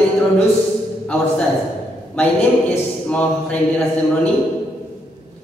will introduce ourselves. My name is Mohrendi Rasdemroni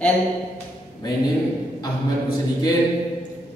and my name Ahmad Musadikin.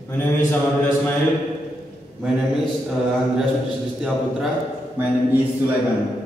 My name is Amarul Ismail. My name is uh, Andreas Sudislisti Putra. My name is Sulaiman.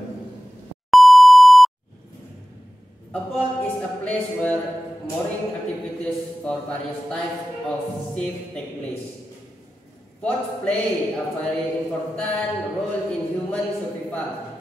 A port is a place where mooring activities for various types of ship take place. Ports play a very important role in human survival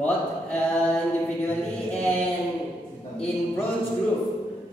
both uh, individually and in broad group.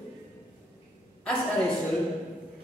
As a result,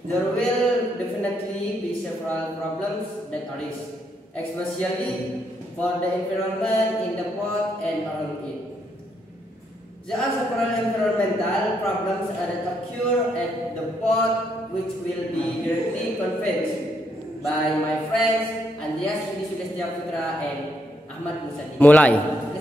there will definitely be several problems that arise, especially for the environment in the port and around it. There are several environmental problems that occur at the port which will be directly convinced by my friends Andreas Yudi Putra and Ahmad Musadi. Mulai.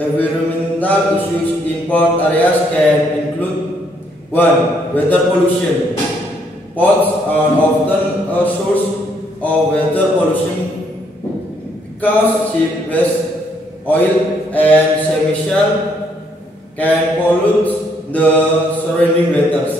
Environmental issues in port areas can include 1. Weather pollution. Ports are often a source of weather pollution because ship waste, oil, and emission can pollute the surrounding waters.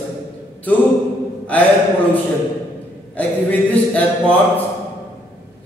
2. Air pollution. Activities at ports,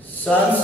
such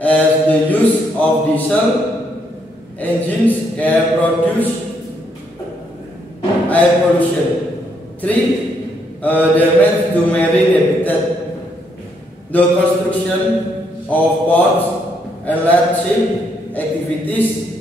as the use of diesel engines can produce air pollution. 3. Uh, damage to marine habitat. The construction of ports and large ship activities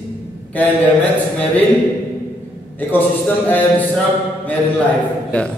can damage marine ecosystem and disrupt marine life. Yeah.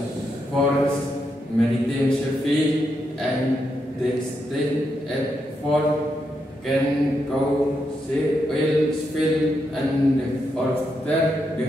Forest, maritime survey, and the state at port can cause oil spill and alter the,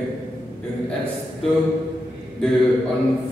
the acts to the on,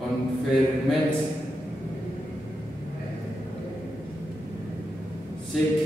environment. Six,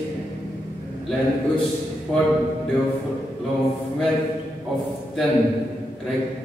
land use for development often re-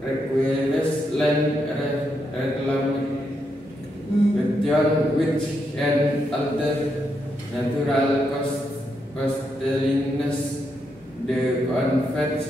requires land re- reclamation which can alter natural cost costliness the convert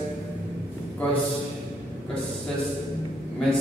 cost mass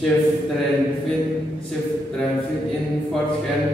shift traffic shift traffic in port can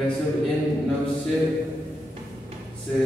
result in shift the,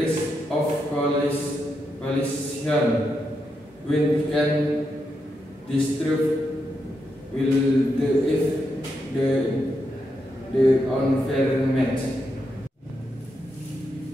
risk of collis- collision wind can disturb will the if the the environment.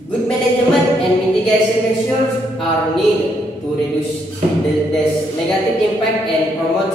Good management and mitigation measures are needed to reduce the, this negative impact and promote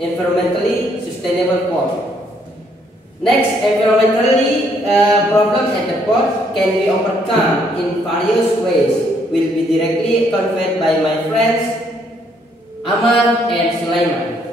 environmentally sustainable port. Next, environmentally uh, problems at the port can be overcome in various ways. Will be directly conveyed by my friends Ahmad and Sulaiman.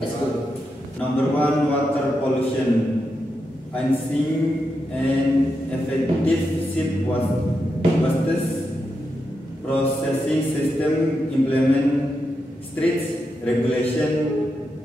Let's go. Number one, water pollution. And effective ship was wastes processing system implement strict regulation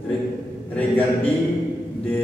re- regarding the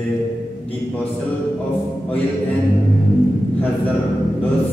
disposal of oil and hazardous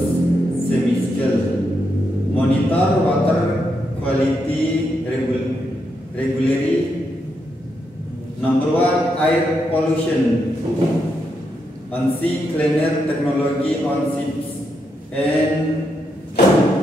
chemicals. Monitor water quality regu- regularly Number one, air pollution. Unseen cleaner technology on ships and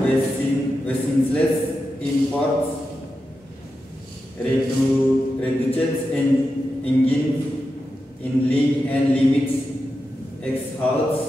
vessels imports redu- reduces en- engine inling and limits exhaust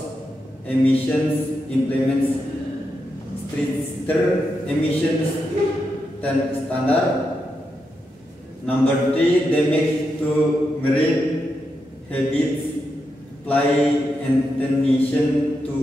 emissions implements stricter emissions standard Number three, damage to marine habits, apply attention to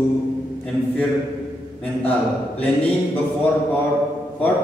environmental planning before port, port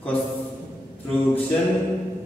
construction,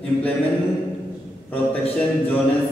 implement protection zones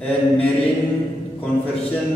and marine conversion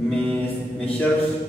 me- measures,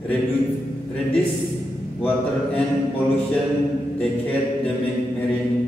reduce, reduce water and pollution, decade damage marine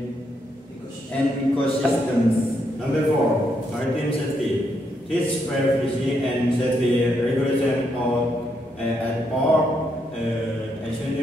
and ecosystems. Number four, maritime safety. Fair fishing and safety regulation or uh, at port, uh, ancient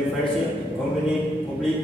public, public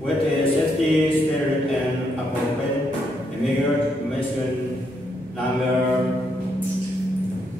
with a safety spirit and appropriate immigration mission number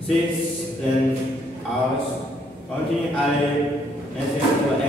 six then ours. Continually necessary to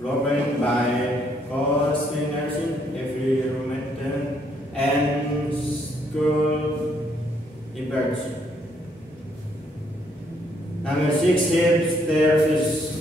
floodplain by coordination environmental and school impacts. Number six, tips service.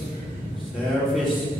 Service.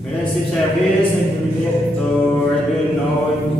Relationship service included to reduce noise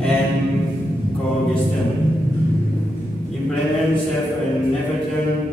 and congestion. Implement safe and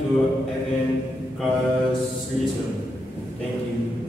to event solution. Thank you.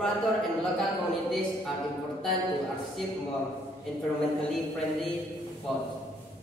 Operator and local communities are important to achieve more environmentally friendly ports.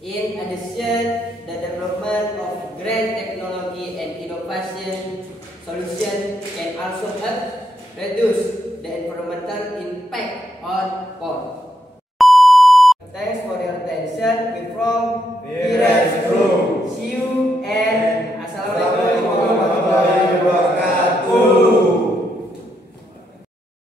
In addition, the development of green technology and innovation solution can also help reduce the environmental impact on ports. Thanks for your attention. Before